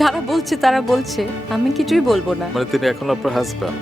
যারা বলছে তারা বলছে আমি কিছুই বলব না। মানে তিনি এখন আপনার হাজব্যান্ড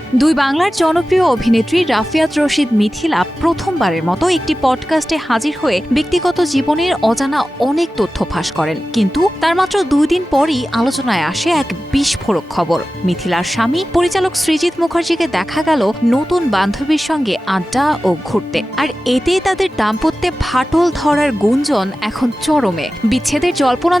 দুই বাংলার জনপ্রিয় অভিনেত্রী রাফিয়াত রশিদ মিথিলা প্রথমবারের মতো একটি পডকাস্টে হাজির হয়ে ব্যক্তিগত জীবনের অজানা অনেক তথ্য ফাঁস করেন। কিন্তু তার মাত্র দুই দিন পরই আলোচনায় আসে এক বিস্ফোরক খবর। মিথিলার স্বামী পরিচালক সৃজিত মুখার্জিকে দেখা গেল নতুন বান্ধবীর সঙ্গে আড্ডা ও ঘুরতে। আর এতেই তাদের দাম্পত্যে ফাটল ধরার গুঞ্জন এখন চরমে। বিচ্ছেদের জল্পনা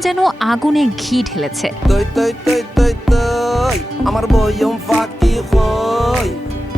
যেন আগুনে ঘি ঢেলেছে। আমার বয়ম ফাঁকি হই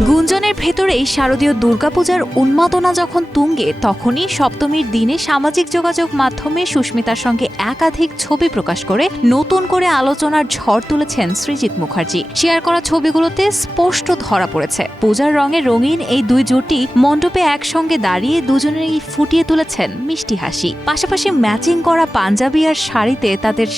গুঞ্জনের ভেতরেই শারদীয় দুর্গাপূজার উন্মাদনা যখন তুঙ্গে, তখনই সপ্তমীর দিনে সামাজিক যোগাযোগ মাধ্যমে সুস্মিতার সঙ্গে একাধিক ছবি প্রকাশ করে নতুন করে আলোচনার ঝড় তুলেছেন সৃজিত মুখার্জি। শেয়ার করা ছবিগুলোতে স্পষ্ট ধরা পড়েছে। পূজার রঙে রঙিন এই দুই জুটি মণ্ডপে একসঙ্গে দাঁড়িয়ে দুজনেরই ফুটিয়ে তুলেছেন মিষ্টি হাসি। পাশাপাশি ম্যাচিং করা পাঞ্জাবি আর শাড়িতে তাদের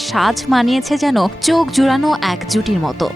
সাজ মানিয়েছে যেন চোখ জুড়ানো এক জুটির মতো।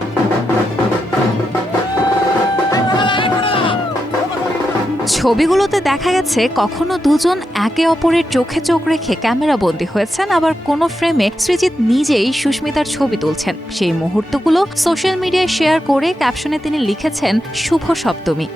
ছবিগুলোতে দেখা গেছে কখনো দুজন একে অপরের চোখে চোখ রেখে ক্যামেরা বন্দী হয়েছেন, আবার কোনো ফ্রেমে সৃজিত নিজেই সুস্মিতার ছবি তুলছেন। সেই মুহূর্তগুলো সোশ্যাল মিডিয়ায় শেয়ার করে ক্যাপশনে তিনি লিখেছেন, শুভ সপ্তমী।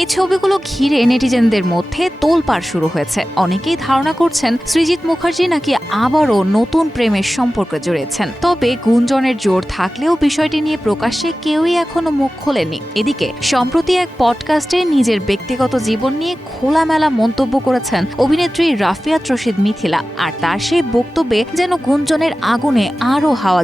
এই ছবিগুলো ঘিরে নেটিজেনদের মধ্যে তোলপাড় শুরু হয়েছে। অনেকেই ধারণা করছেন সৃজিত মুখার্জি নাকি আবারও নতুন প্রেমের সম্পর্কে জড়িয়েছেন। তবে গুঞ্জনের জোর থাকলেও বিষয়টি নিয়ে প্রকাশ্যে কেউই এখনও মুখ খোলেনি এদিকে, সম্প্রতি এক পডকাস্টে নিজের ব্যক্তিগত জীবন নিয়ে খোলামেলা মন্তব্য করেছেন অভিনেত্রী রাফিয়াত রশিদ মিথিলা। আর তার সেই বক্তব্যে যেন গুঞ্জনের আগুনে আরও হাওয়া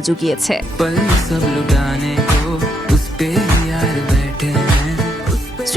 জুগিয়েছে।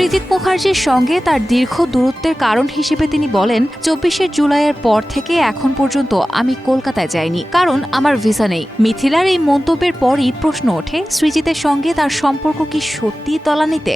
সৃজিত মুখার্জির সঙ্গে তার দীর্ঘ দূরত্বের কারণ হিসেবে তিনি বলেন, চব্বিশে জুলাইয়ের পর থেকে এখন পর্যন্ত আমি কলকাতায় যাইনি, কারণ আমার ভিসা নেই। মিথিলার এই মন্তব্যের পরই প্রশ্ন ওঠে সৃজিতের সঙ্গে তার সম্পর্ক কি সত্যি তলানিতে?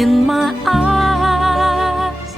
In my eyes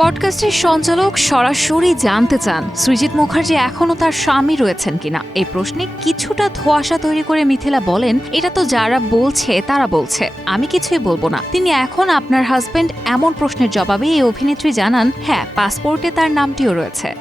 পডকাস্টের সঞ্চালক সরাসরি জানতে চান, সৃজিত মুখার্জি এখনও তার স্বামী রয়েছেন কিনা? এই প্রশ্নে কিছুটা ধোঁয়াশা তৈরি করে মিথিলা বলেন, এটা তো যারা বলছে, তারা বলছে। আমি কিছুই বলব না। তিনি এখন আপনার হাজবেন্ড এমন প্রশ্নের জবাবে এই অভিনেত্রী জানান হ্যাঁ পাসপোর্টে তার নামটিও রয়েছে।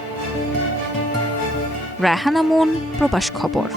রাহানা মুন প্রকাশ খবর।